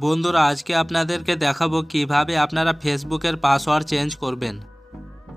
বন্ধুরা, আজকে আপনাদেরকে দেখাবো কীভাবে আপনারা ফেসবুকের পাসওয়ার্ড চেঞ্জ করবেন।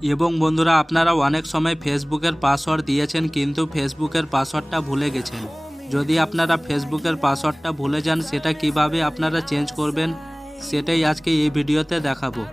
এবং বন্ধুরা, আপনারা অনেক সময় ফেসবুকের পাসওয়ার্ড দিয়েছেন, কিন্তু ফেসবুকের পাসওয়ার্ডটা ভুলে গেছেন। যদি আপনারা ফেসবুকের পাসওয়ার্ডটা ভুলে যান, সেটা কীভাবে আপনারা চেঞ্জ করবেন, সেটাই আজকে এই ভিডিওতে দেখাবো।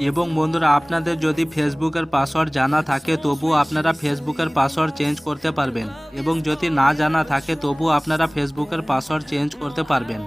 এবং বন্ধুরা, আপনাদের যদি ফেসবুকের পাসওয়ার্ড জানা থাকে, তবুও আপনারা ফেসবুকের পাসওয়ার্ড চেঞ্জ করতে পারবেন। এবং যদি না জানা থাকে, তবুও আপনারা ফেসবুকের পাসওয়ার্ড চেঞ্জ করতে পারবেন।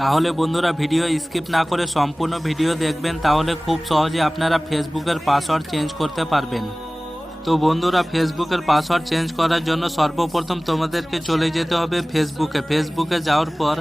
তাহলে বন্ধুরা ভিডিও স্কিপ না করে সম্পূর্ণ ভিডিও দেখবেন, তাহলে খুব সহজে আপনারা ফেসবুকের পাসওয়ার্ড চেঞ্জ করতে পারবেন। তো বন্ধুরা, ফেসবুকের পাসওয়ার্ড চেঞ্জ করার জন্য সর্বপ্রথম তোমাদেরকে চলে যেতে হবে ফেসবুকে। ফেসবুকে যাওয়ার পর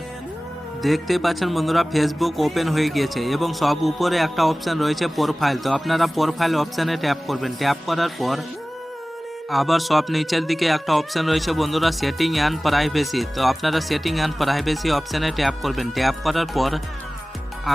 দেখতেই পাচ্ছেন বন্ধুরা, ফেসবুক ওপেন হয়ে গিয়েছে এবং সব উপরে একটা অপশান রয়েছে প্রোফাইল তো আপনারা প্রোফাইল অপশানে ট্যাপ করবেন। ট্যাপ করার পর আবার সব নিচের দিকে একটা অপশান রয়েছে বন্ধুরা সেটিং অ্যান্ড প্রাইভেসি তো আপনারা সেটিং অ্যান্ড প্রাইভেসি অপশানে ট্যাপ করবেন। ট্যাপ করার পর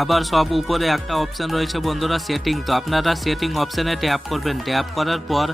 আবার সব উপরে একটা অপশান রয়েছে বন্ধুরা সেটিং তো আপনারা সেটিং অপশানে ট্যাপ করবেন। ট্যাপ করার পর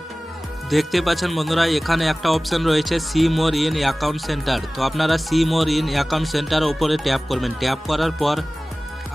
দেখতে পাচ্ছেন বন্ধুরা, এখানে একটা অপশান রয়েছে see more in account center তো আপনারা see more in account center উপরে ট্যাপ করবেন। ট্যাপ করার পর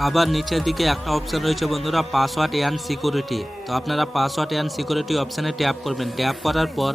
আবার নিচের দিকে একটা অপশান রয়েছে বন্ধুরা পাসওয়ার্ড অ্যান্ড সিকিউরিটি তো আপনারা পাসওয়ার্ড অ্যান্ড সিকিউরিটি অপশানে ট্যাপ করবেন। ট্যাপ করার পর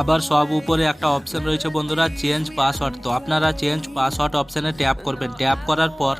আবার সব উপরে একটা অপশান রয়েছে বন্ধুরা চেঞ্জ পাসওয়ার্ড তো আপনারা চেঞ্জ পাসওয়ার্ড অপশানে ট্যাপ করবেন। ট্যাপ করার পর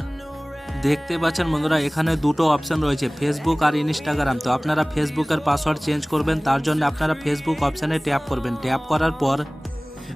দেখতে পাচ্ছেন বন্ধুরা, এখানে দুটো অপশান রয়েছে ফেসবুক আর ইনস্টাগ্রাম তো আপনারা ফেসবুকের পাসওয়ার্ড চেঞ্জ করবেন, তার জন্য আপনারা ফেসবুক অপশানে ট্যাপ করবেন। ট্যাপ করার পর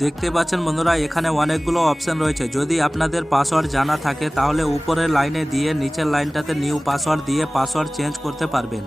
দেখতে পাচ্ছেন বন্ধুরা, এখানে অনেকগুলো অপশন রয়েছে। যদি আপনাদের পাসওয়ার্ড জানা থাকে, তাহলে উপরের লাইনে দিয়ে নিচের লাইনটাতে নিউ পাসওয়ার্ড দিয়ে পাসওয়ার্ড চেঞ্জ করতে পারবেন।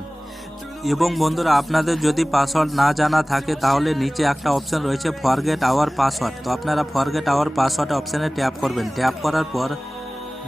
এবং বন্ধুরা, আপনাদের যদি পাসওয়ার্ড না জানা থাকে, তাহলে নিচে একটা অপশন রয়েছে ফরগেট আওয়ার পাসওয়ার্ড তো আপনারা ফরগেট আওয়ার পাসওয়ার্ড অপশানে ট্যাপ করবেন। ট্যাপ করার পর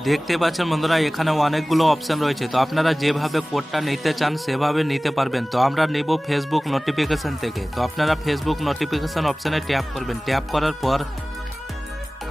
দেখতে পাচ্ছেন বন্ধুরা, এখানে অনেকগুলো অপশান রয়েছে। তো আপনারা যেভাবে কোডটা নিতে চান, সেভাবে নিতে পারবেন। তো আমরা নেব ফেসবুক নোটিফিকেশন থেকে। তো আপনারা ফেসবুক নোটিফিকেশান অপশানে ট্যাপ করবেন। ট্যাপ করার পর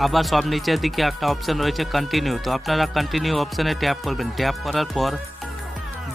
আবার সব নিচের দিকে একটা অপশান রয়েছে কন্টিনিউ তো আপনারা কন্টিনিউ অপশানে ট্যাপ করবেন। ট্যাপ করার পর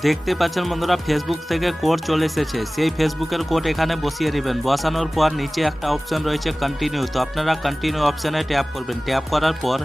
দেখতে পাচ্ছেন বন্ধুরা ফেসবুক থেকে কোড চলে এসেছে। সেই ফেসবুকের কোড এখানে বসিয়ে দিবেন। বসানোর পর নিচে একটা অপশান রয়েছে কন্টিনিউ তো আপনারা কন্টিনিউ অপশানে ট্যাপ করবেন। ট্যাপ করার পর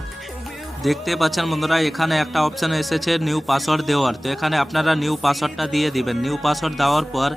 দেখতে পাচ্ছেন বন্ধুরা, এখানে একটা অপশান এসেছে নিউ পাসওয়ার্ড দেওয়ার। তো এখানে আপনারা নিউ পাসওয়ার্ডটা দিয়ে দিবেন। নিউ পাসওয়ার্ড দেওয়ার পর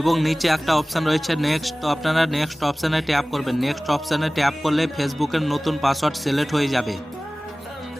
এবং নিচে একটা অপশান রয়েছে নেক্সট তো আপনারা নেক্সট অপশানে ট্যাপ করবেন। নেক্সট অপশানে ট্যাপ করলে ফেসবুকের নতুন পাসওয়ার্ড সিলেক্ট হয়ে যাবে।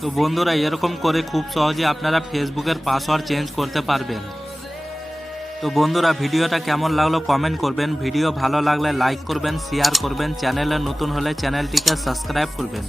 তো বন্ধুরা, এরকম করে খুব সহজে আপনারা ফেসবুকের পাসওয়ার্ড চেঞ্জ করতে পারবেন। তো বন্ধুরা, ভিডিওটা কেমন লাগল কমেন্ট করবেন। ভিডিও ভালো লাগলে লাইক করবেন শেয়ার করবেন। চ্যানেলে নতুন হলে চ্যানেলটিকে সাবস্ক্রাইব করবেন।